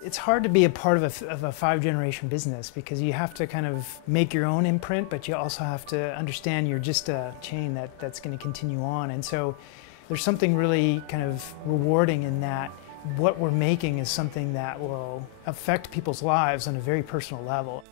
It's hard to be a part of a, of a five generation business because you have to kind of make your own imprint, but you also have to understand you're just a chain that, that's going to continue on. And so there's something really kind of rewarding in that what we're making is something that will affect people's lives on a very personal level.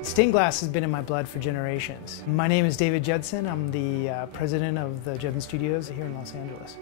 Stained glass has been in my blood for generations. My name is David Judson. I'm the uh, president of the Judson Studios here in Los Angeles.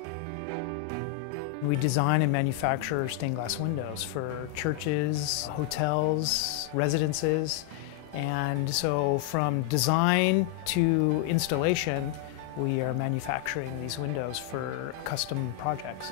We design and manufacture stained glass windows for churches, hotels, residences, and so from design to installation, we are manufacturing these windows for custom projects.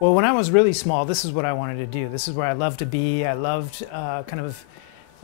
Well, when I was really small, this is what I wanted to do. This is where I loved to be. I loved uh, kind of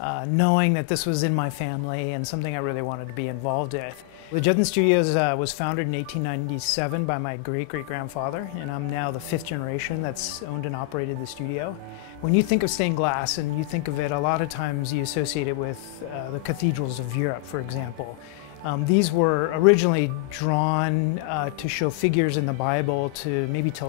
uh, knowing that this was in my family and something I really wanted to be involved with. The Judson Studios uh, was founded in 1897 by my great-great-grandfather, and I'm now the fifth generation that's owned and operated the studio. When you think of stained glass and you think of it, a lot of times you associate it with uh, the cathedrals of Europe, for example. Um, these were originally drawn uh, to show figures in the Bible, to maybe tell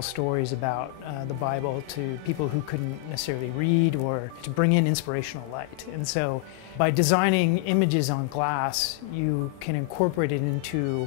stories about uh, the Bible to people who couldn't necessarily read or to bring in inspirational light. And so by designing images on glass, you can incorporate it into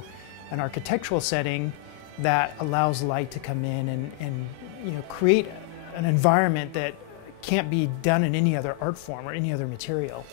an architectural setting that allows light to come in and, and you know, create an environment that can't be done in any other art form or any other material.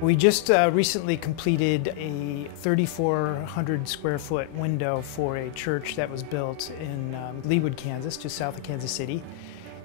We just uh, recently completed a 3,400 square foot window for a church that was built in um, Leawood, Kansas, just south of Kansas City.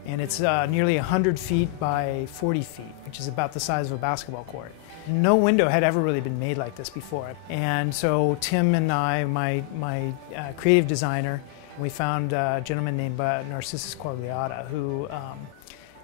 And it's uh, nearly 100 feet by 40 feet, which is about the size of a basketball court. No window had ever really been made like this before. And so Tim and I, my, my uh, creative designer, we found a gentleman named uh, Narcissus Quagliata, who um,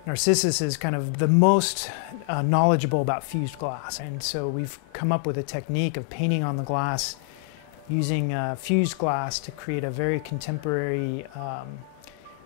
Narcissus is kind of the most uh, knowledgeable about fused glass. And so we've come up with a technique of painting on the glass using uh, fused glass to create a very contemporary um,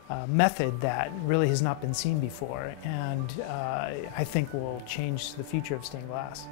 uh, method that really has not been seen before and uh, I think will change the future of stained glass.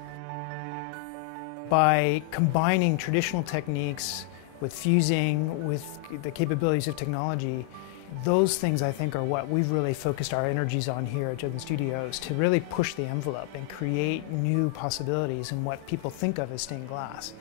By combining traditional techniques with fusing with the capabilities of technology, those things I think are what we've really focused our energies on here at Judson Studios to really push the envelope and create new possibilities in what people think of as stained glass.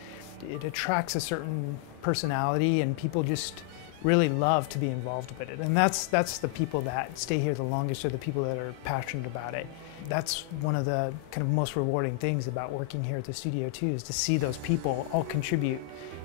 It attracts a certain personality and people just really love to be involved with it. And that's, that's the people that stay here the longest are the people that are passionate about it. That's one of the kind of most rewarding things about working here at the studio too, is to see those people all contribute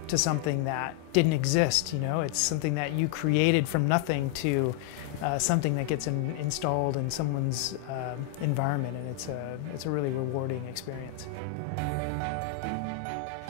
to something that didn't exist. You know, it's something that you created from nothing to uh, something that gets in, installed in someone's uh, environment, and it's a it's a really rewarding experience.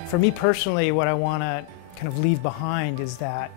For me personally, what I want to kind of leave behind is that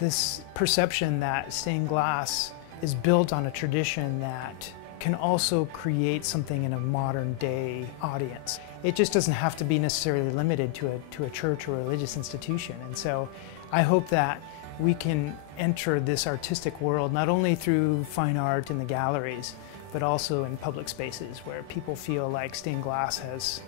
this perception that stained glass is built on a tradition that can also create something in a modern day audience. It just doesn't have to be necessarily limited to a, to a church or a religious institution. And so I hope that we can enter this artistic world not only through fine art in the galleries, but also in public spaces where people feel like stained glass has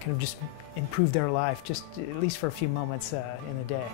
kind of just improved their life just at least for a few moments uh, in a day.